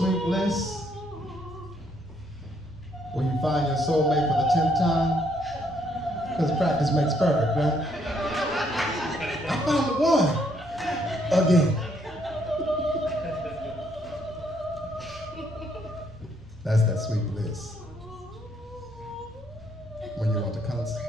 Sweet bliss, Will you find your soulmate for the tenth time? Because practice makes perfect, right? I found the one again. That's that sweet bliss. When you want to constant.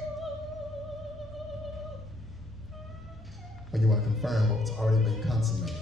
When you want to confirm what's already been consummated.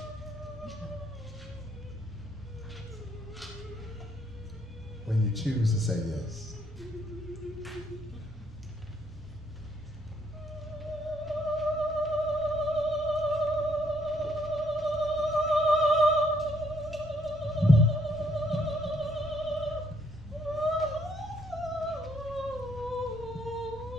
When you choose to say yes.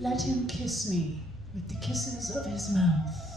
Let him kiss me with the kisses of his mouth.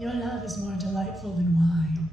Your love is more delightful than wine.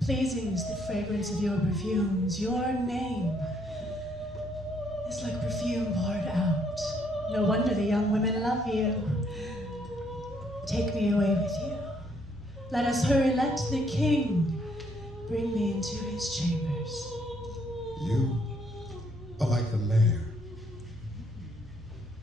Pleasing is the fragrance of your perfumes. Your name is like perfume poured out. No wonder the young women love you. Take me away with you. Let us hurry, let the king bring me into his chambers. You are like the mare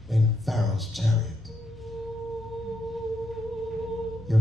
in Pharaoh's chariot.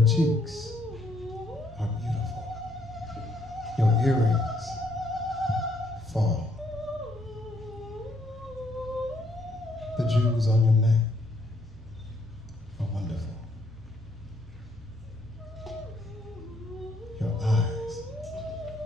Your cheeks are beautiful. Your earrings fall. The jewels on your neck are wonderful. Your eyes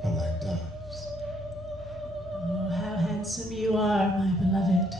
are like doves. Oh, how handsome you are, my beloved.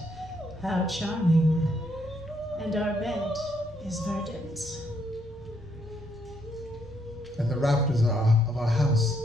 How charming. And our bed is verdant. And the rafters of our, of our house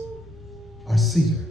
are cedar.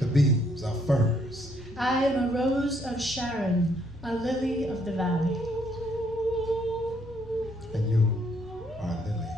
The beams are firs. I am a rose of Sharon, a lily of the valley. And you are a lily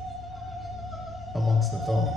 amongst the thorns.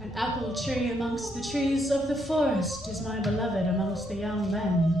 An apple tree amongst the trees of the forest is my beloved amongst the young men.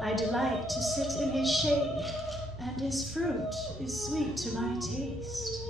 I delight to sit in his shade, and his fruit is sweet to my taste.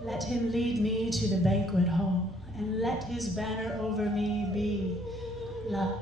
Let him lead me to the banquet hall, and let his banner over me be love.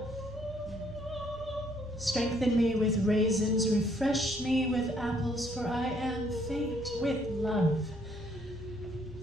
Strengthen me with raisins, refresh me with apples, for I am faint with love.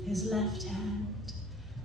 His left hand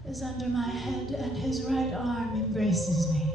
is under my head, and his right arm embraces me.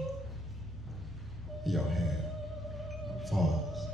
Your hair falls.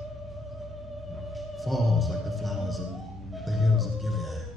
Falls like the flowers in the hills of Gilead.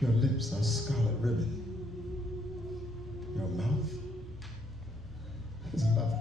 Your lips are scarlet ribbon. Your mouth is lovely.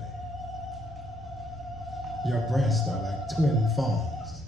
Your breasts are like twin fawns.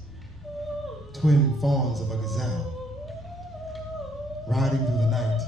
Twin fawns of a gazelle. Riding through the night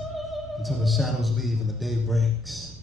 until the shadows leave and the day breaks.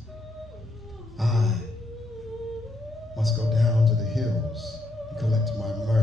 I must go down to the hills and collect my myrrh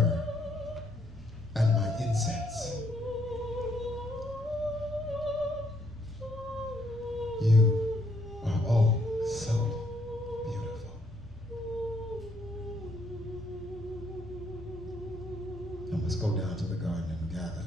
go down to the garden and gather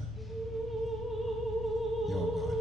your garden.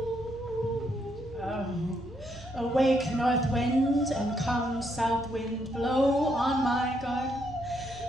Oh, um, awake, north wind, and come, south wind, blow on my garden,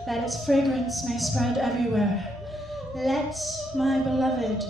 that its fragrance may spread everywhere. Let my beloved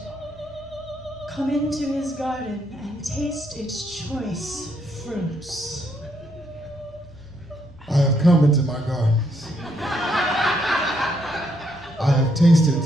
come into his garden and taste its choice fruits. I have come into my gardens. I have tasted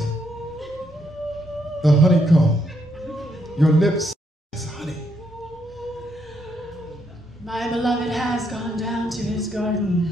the honeycomb. Your lips is honey. My beloved has gone down to his garden,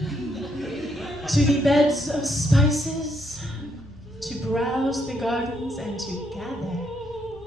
to the beds of spices, to browse the gardens and to gather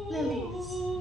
lilies.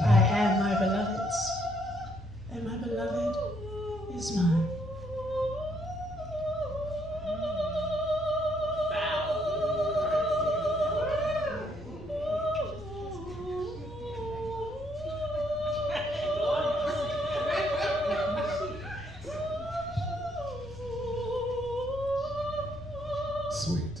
Sweet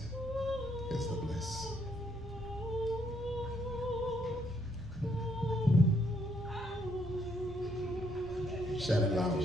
is the bliss. Shannon Lower.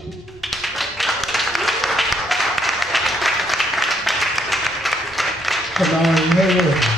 Come on, hey.